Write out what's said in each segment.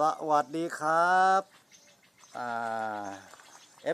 สวัสดีครับเอ่า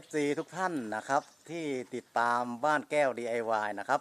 FC ทุกท่านนะครับที่ติดตามบ้านแก้ว DIY นะครับ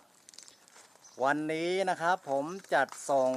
วันนี้นะครับผมจัดส่ง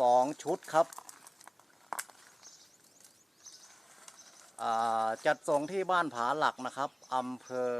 สองชุดครับ จัดส่งที่บ้านผาหลักนะครับอำเภอ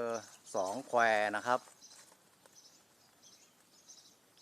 สองแควนะครับ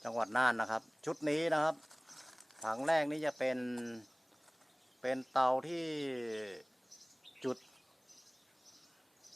จังหวัดน่านนะครับ ชุดนี้นะครับ ถังแรกนี้จะเป็น เป็นเตาที่จุด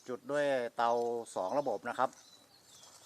จุดด้วยเตาสองระบบนะครับ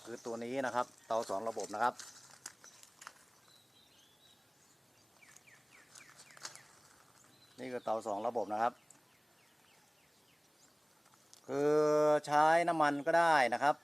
คือตัวนี้นะครับ เตาสองระบบนะครับ นี่คือเตาสองระบบนะครับ คือใช้น้ำมันก็ได้นะครับ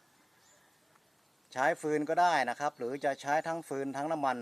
ใช้ฟืนก็ได้นะครับ หรือจะใช้ทั้งฟืนทั้งน้ำมัน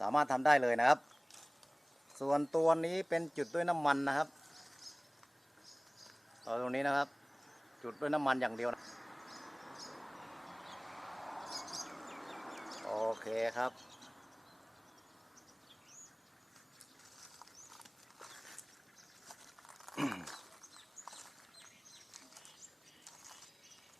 สามารถทำได้เลยนะครับ ส่วนตัวนี้เป็นจุดด้วยน้ำมันนะครับเอาตรงนี้นะครับ จุดด้วยน้ำมันอย่างเดียวนะโอเคครับ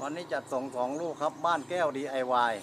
วันนี้จัดส่งสองลูกครับบ้านแก้ว DIY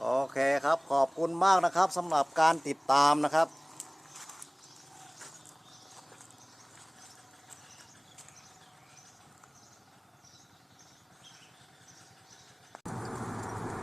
โอเค คุณมากนะครับสำหรับการติดตามนะครับ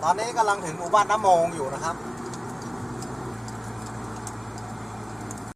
ตอนนี้กำลังถึงหมู่บ้านน้ำมงอยู่นะครับ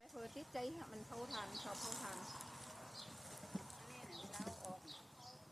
ม่เคยติดใจค่ะมันเผาทานชอบเผาทาน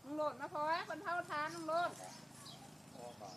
ลุงโลดมาพอคนเผาทานลงโลดพ่อกัน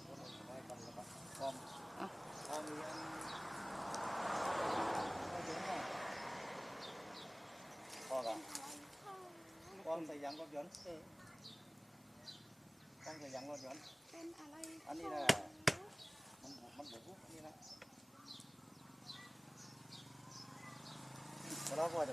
ป้องรถนต์ตั้งใส่ยางรถยนต์เป็นอะไรอันนี้นะมันบุมันบุกอันนี้นะแล้วก็จ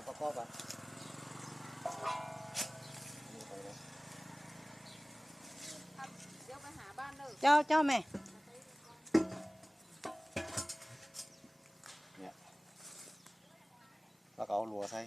ะประกอบอะนี่ไปเลยเดี๋ยวไปหาบ้านเด้อเจ้ เจ้าแม่แล้วก็เอาหลัวใส่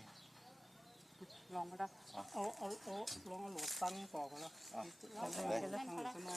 ลองมาได้เอาเอาเอาลองเอาโหลดตั้งต่อกันแล้วอะลองเลยกันแล้วทางข้างใน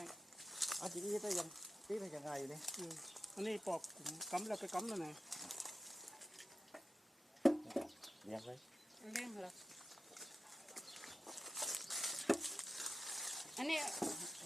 อันนี้ได้ยังตีได้ยังไงอยู่นี่อืมอันนี้ปอกกลุ่มกำแล้วไปกำแล้วไหนเลี้ยงไว้เล่มเหรออันนี้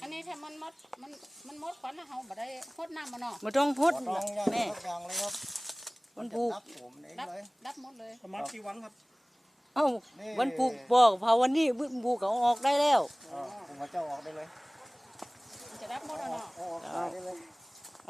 อันนี้ถ้ามันมดมันมันมดควันนะเฮาบ่ได้พดน้ำมันเนาะมาต้องพุดบ่ต้องย่างแม่ทุกอย่างเลยครับ มันปลูกจะนับผมเองดับเลยดับหมดเลยประมาณกี่วันครับ เอ้านี่วันปลูกบอกเผาวันนี้วันปลูกก็เอาออกได้แล้วอ่าผมมาเจ้าออกได้เลยมันจะดับหมดแล้วเนาะเอาออกขายได้เลย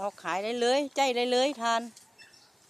ออกขายได้เลย ใจได้เลยทาน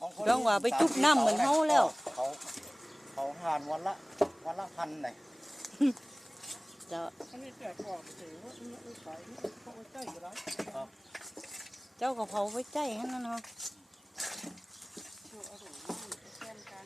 ของคนต้องว่าไปจุ๊บน้ำเหมือนเฮาแล้วเขาเขาทานวันละวันละพันไหนเจ้าอันนี้แจกปอกเสียว่าอันนี้เอาขายเขาเอาใจอยู่แล้วเจ้าก็เผาไว้ใจให้นั่นเนาะ แก้มกัน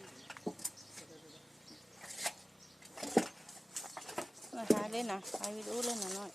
มาหาเล่นนะไปวิดีโอเล่นนะน้อย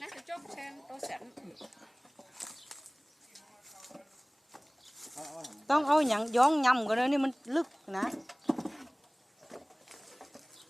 น่าจะจบแทนตัวแสนเอาเอาต้องเอาหยังย้องยำกันเลยนี่มันลึกนะ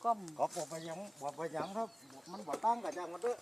ก้อมก็บอกไปยังบอกไปยังครับ มันบอกตั้งกับจังมันเด้อ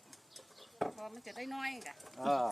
พอมันจะได้น้อยกะเออ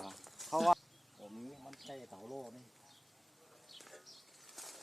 เพราะว่าผมนี้มันใช่เต่าโลนี่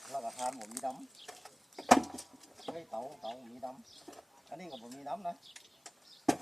แล้วก็ทานผมมีดำเฮ้ยเต่าเต่าผมมีดำ อันนี้ก็บผมมีดำนะ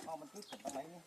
เอามันคิดกับอะไหนี่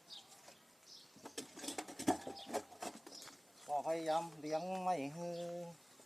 ก็พยายามเลี้ยงไม่ให้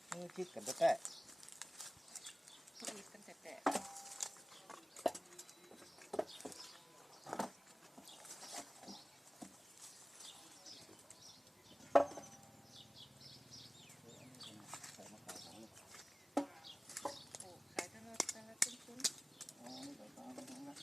ให้คิดกันแต่ทุกนิดกันแต่แต่ ใส่มะขามของนี่ โอ้ขายแต่ละแต่ละชิ้นชิ้น อ๋อนี่ใส่ตามตรงนะ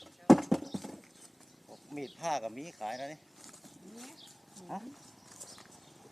มีดผ้ากับมีขายนะนี่นี่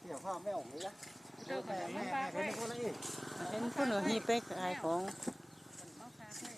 เกี่ยวผ้าไม่ออกเลยนะเจ้าก็แม่จะแม่มาฝากแม่ไว้คนละอีกเห็นผู้หนูฮีไปขายของมาฝากไว้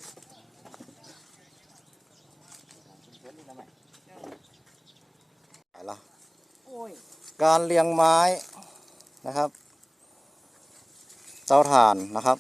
เชิญนี่ทำไมเจ้าไปละโอ้ยการเรียงไม้นะครับเตาถ่านนะครับ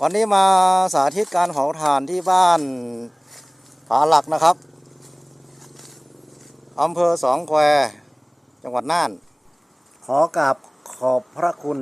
วันนี้มาสาธิตการเผาถ่านที่บ้านผาหลักนะครับ อำเภอสองแควจังหวัดน่าน ขอกราบขอบพระคุณ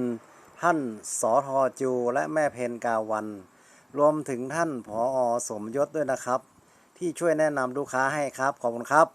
ท่านสอทอจู และแม่เพนกาวัน รวมถึงท่านผออสมยศด้วยนะครับ ที่ช่วยแนะนำลูกค้าให้ครับ ขอบคุณครับ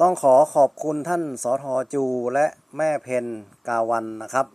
ต้องขอขอบคุณท่านสทจูและแม่เพนกาวันนะครับ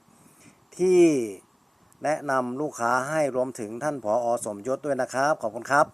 ที่แนะนำลูกค้าให้รวมถึงท่านผออสมยศด้วยนะครับ ขอบคุณครับ